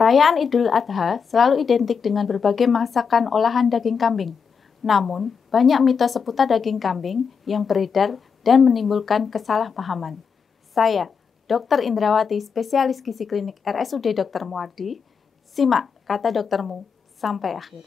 Perayaan Idul Adha selalu identik dengan berbagai masakan olahan daging kambing. Namun, banyak mitos seputar daging kambing yang beredar dan menimbulkan kesalahpahaman. Saya, Dr. Indrawati, spesialis gizi klinik RSUD Dr. Muardi, simak kata doktermu sampai akhir.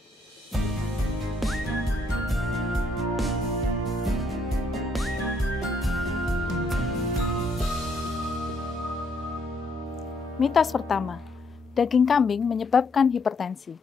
Mitos pertama, daging kambing menyebabkan hipertensi.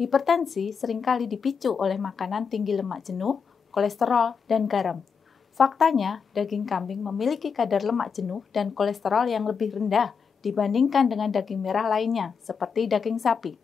Hipertensi sering kali dipicu oleh makanan tinggi lemak jenuh, kolesterol, dan garam. Faktanya, daging kambing memiliki kadar lemak jenuh dan kolesterol yang lebih rendah dibandingkan dengan daging merah lainnya, seperti daging sapi.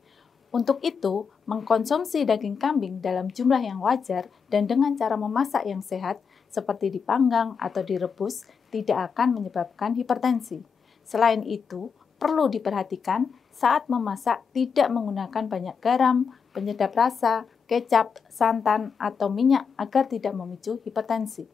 Untuk itu, mengkonsumsi daging kambing dalam jumlah yang wajar dan dengan cara memasak yang sehat, seperti dipanggang atau direbus, tidak akan menyebabkan hipertensi. Selain itu, perlu diperhatikan saat memasak tidak menggunakan banyak garam, penyedap rasa, kecap, santan, atau minyak agar tidak memicu hipertensi.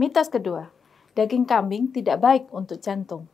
Mitos kedua, daging kambing tidak baik untuk jantung.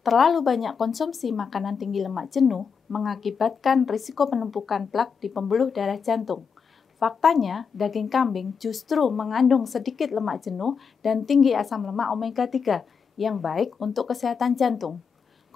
Terlalu banyak konsumsi makanan tinggi lemak jenuh mengakibatkan risiko penumpukan plak di pembuluh darah jantung. Faktanya, daging kambing justru mengandung sedikit lemak jenuh dan tinggi asam lemak omega 3 yang baik untuk kesehatan jantung.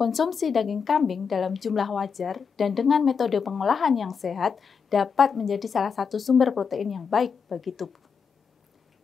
Konsumsi daging kambing dalam jumlah wajar dan dengan metode pengolahan yang sehat dapat menjadi salah satu sumber protein yang baik bagi tubuh.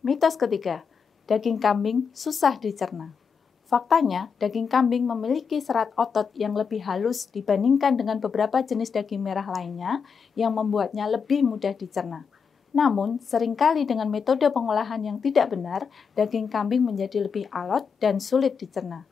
Mitos ketiga, daging kambing susah dicerna. Faktanya, daging kambing memiliki serat otot yang lebih halus dibandingkan dengan beberapa jenis daging merah lainnya yang membuatnya lebih mudah dicerna. Namun, sering kali dengan metode pengolahan yang tidak benar, daging kambing menjadi lebih alot dan sulit dicerna.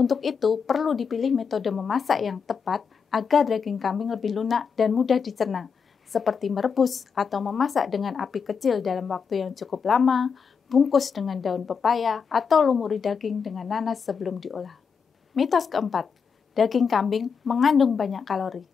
Untuk itu, perlu dipilih metode memasak yang tepat agar daging kambing lebih lunak dan mudah dicerna, seperti merebus atau memasak dengan api kecil dalam waktu yang cukup lama, bungkus dengan daun pepaya, atau lumuri daging dengan nanas sebelum diolah. Mitos keempat, daging kambing mengandung banyak kalori.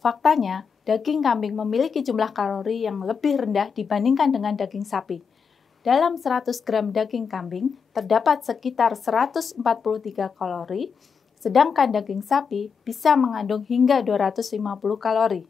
Faktanya, daging kambing memiliki jumlah kalori yang lebih rendah dibandingkan dengan daging sapi. Dalam 100 gram daging kambing terdapat sekitar 143 kalori, sedangkan daging sapi bisa mengandung hingga 250 kalori.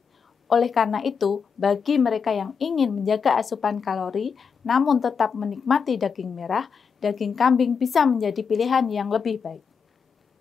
Oleh karena itu, bagi mereka yang ingin menjaga asupan kalori namun tetap menikmati daging merah, daging kambing bisa menjadi pilihan yang lebih baik.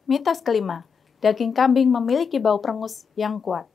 Mitos kelima, daging kambing memiliki bau perengus yang kuat.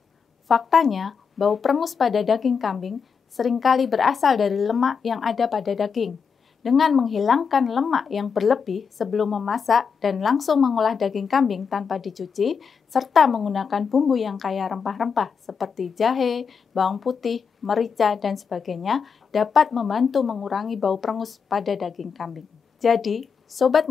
Faktanya, bau perengus pada daging kambing sering kali berasal dari lemak yang ada pada daging. Dengan menghilangkan lemak yang berlebih sebelum memasak dan langsung mengolah daging kambing tanpa dicuci, serta menggunakan bumbu yang kaya rempah-rempah seperti jahe, bawang putih, merica, dan sebagainya, dapat membantu mengurangi bau perengus pada daging kambing. Jadi, Sobat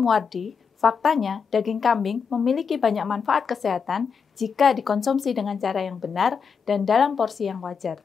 Muardi, faktanya daging kambing memiliki banyak manfaat kesehatan jika dikonsumsi dengan cara yang benar dan dalam porsi yang wajar.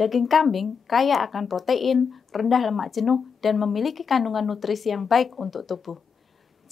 Daging kambing kaya akan protein, rendah lemak jenuh, dan memiliki kandungan nutrisi yang baik untuk tubuh.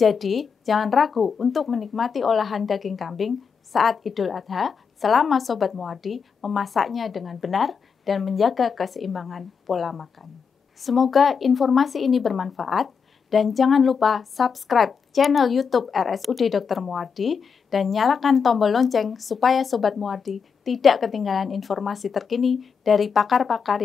Jadi, jangan ragu untuk menikmati olahan daging kambing saat Idul Adha selama Sobat Muadi memasaknya dengan benar dan menjaga keseimbangan pola makan. Semoga informasi ini bermanfaat dan jangan lupa subscribe channel YouTube RSUD Dr. Muardi dan nyalakan tombol lonceng supaya Sobat Muardi tidak ketinggalan informasi terkini dari pakar-pakar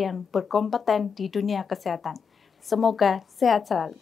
yang berkompeten di dunia kesehatan. Semoga sehat selalu.